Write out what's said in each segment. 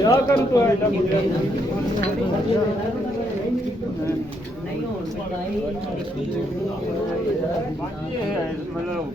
ਯਾ ਕਰ ਤੂੰ ਐਡਾ ਮੁੰਡਿਆ ਬਾਕੀ ਇਹ ਹੈ ਮਤਲਬ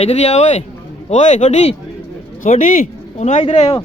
ਇਧਰ ਦੀ ਆ ਓਏ। ਓਏ, ਛੋਡੀ। ਛੋਡੀ, ਉਹਨੂੰ ਇਧਰ ਆਓ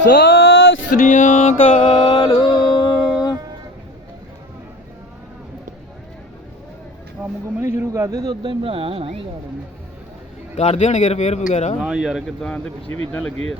ਸਤਿ ਸ੍ਰੀ ਅਕਾਲ। ਕੰਮ ਕੁਮ ਨਹੀਂ ਸ਼ੁਰੂ ਕਰਦੇ ਤੇ ਉਦਾਂ ਹੀ ਬਣਾਇਆ ਹੈ ਨਾ ਇਹ ਗਾਰਡਨ ਕਰਦੇ ਹੋਣਗੇ ਰਿਪੇਅਰ ਵਗੈਰਾ? ਨਾ ਯਾਰ ਕਿਦਾਂ? ਤੇ ਪਿੱਛੇ ਵੀ ਇਦਾਂ ਲੱਗੇ ਆ।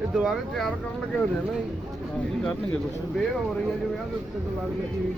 ਇਹ ਦੁਬਾਰਾ ਤਿਆਰ ਕਰਨ ਲੱਗੇ ਹੋਣੇ ਨਾ ਜੀ। ਹਾਂ, ਇਹ ਕਰਨਗੇ ਕੁਛ। ਬੇਰ ਹੋ ਰਹੀ ਹੈ ਜੋ ਵਿਆਹ ਦੇ ਉੱਤੇ ਦੁਬਾਰਾ ਲੱਗੀ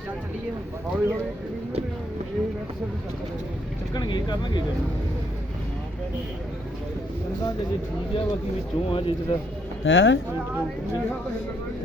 ਹੌਲੀ ਹੌਲੀ ਇਹ ਨੈਕਸਟ ਚੱਕਰ ਚੱਕਣਗੇ ਇਹ ਕਰਨਗੇ ਕੰਮ ਕੰਦਾ ਜੇ ਠੀਕ ਆ ਬਾਕੀ ਵਿੱਚੋਂ ਆ ਜਿੱਦ ਦਾ ਹੈ?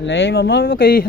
ਨਹੀਂ ਮਮਾ ਕਈ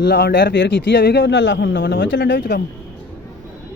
ਲਾਉਂਡ ਰਿਪੇਅਰ ਕੀਤੀ ਜਾਵੇ ਕਿ ਨਾਲ ਹੁਣ ਨਵਾਂ ਨਵਾਂ ਚੱਲਣ ਦੇ ਵਿੱਚ ਕੰਮ।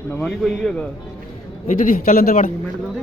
ਨਵਾਂ ਨਹੀਂ ਕੋਈ ਵੀ ਹੈਗਾ। ਇੱਧਰ ਦੀ ਚੱਲ ਅੰਦਰ ਵੜ।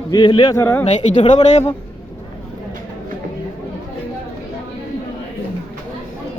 ਵੇਖ ਲਿਆ ਸਾਰਾ। ਨਹੀਂ ਇੱਧਰ ਥੋੜਾ ਬੜੇ ਆਪਾਂ।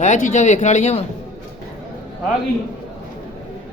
ਇਹ ਚੀਜ਼ਾਂ ਵੇਖਣ ਵਾਲੀਆਂ ਵਾ। ਆ ਗਈ।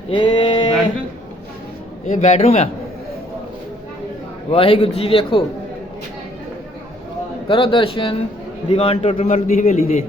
ਇਹ ਇਹ ਬੈਡਰੂਮ ਆ। ਵਾਹਿਗੁਰੂ ਜੀ ਵੇਖੋ। ਕਰੋ ਦਰਸ਼ਨ ਦੀਵਾਨ ਟੋਟਰਮਲ ਦੀ ਹਵੇਲੀ ਦੇ।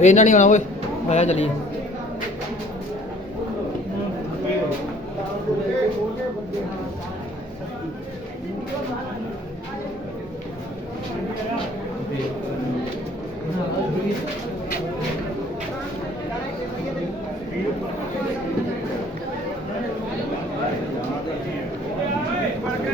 ਇਹਨਾਂ ਨਹੀਂ ਆਉਣਾ ਓਏ ਆਇਆ ਚਲੀਏ।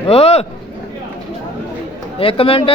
ਓ! ਇੱਕ ਮਿੰਟ।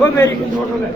ਓਏ ਮੇਰੀ ਫੋਟੋ ਲੈ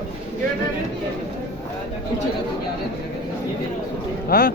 ਹਾਂ?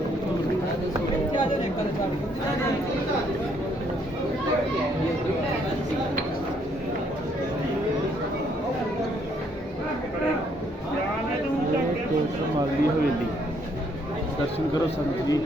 ਕੋਟਰਮਲ ਦੀ ਹਵੇਲੀ ਦਰਸ਼ਨ ਕਰੋ ਸੰਤ ਜੀ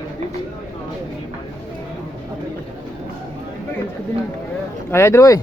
ਆਇਆ ਇਧਰ ਓਏ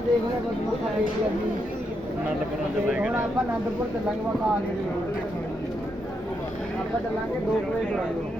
ਦੇਖ ਲੈ ਬਸ ਮੱਥਾ ਟੇਕ ਲੱਗੀ ਅਨੰਦਪੁਰ ਦੇ ਲੈ ਹੁਣ ਆਪਾਂ ਅਨੰਦਪੁਰ ਤੇ ਲੰਘ ਵਕਾ ਆ ਗਏ। ਆਪਾਂ ਚੱਲਾਂਗੇ ਦੋ ਪਲੇਟ ਲਾ ਦਿਓ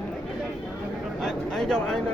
ਆਈ ਜਾ ਆਈ ਨਾ।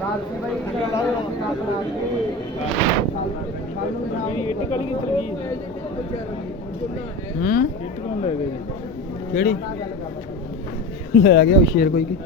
ਬਾਕੀ ਭਾਈ ਆਪਣਾ ਸਾਨੂੰ ਨਾਮ ਇੱਟ ਕਾਲੀ ਕਿੱਥੇ ਲੱਗੀ ਹੂੰ? ਇੱਟ ਕੌਣ ਲੈ ਗਿਆ ਜੀ? ਕਿਹੜੀ? ਲੈ ਗਿਆ ਸ਼ੇਰ ਕੋਈ ਕੀ।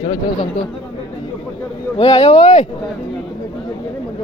ਚਲੋ ਚਲੋ ਸੰਗਤੋ ਓਏ ਆਇਆ ਓਏ।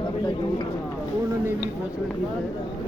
ਕਮੇਟੀ ਜਿਹੜੀ ਹੈ। ਨਾ ਉਹਨਾਂ ਨੇ ਵੀ ਫੈਸਲਾ ਕੀਤਾ ਹੈ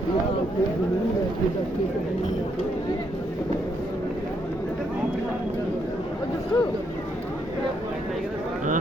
ਕਿ ਆਹ ਜ਼ਮੀਨ ਹੈ ਕਿ ਦਸ ਜ਼ਮੀਨ ਹੈ ਹਾਂ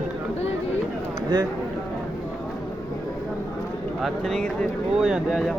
ਹੱਥ ਨਹੀਂ ਕਿਤੇ ਹੋ ਜਾਂਦੇ ਆ ਜਾ।